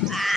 Bye.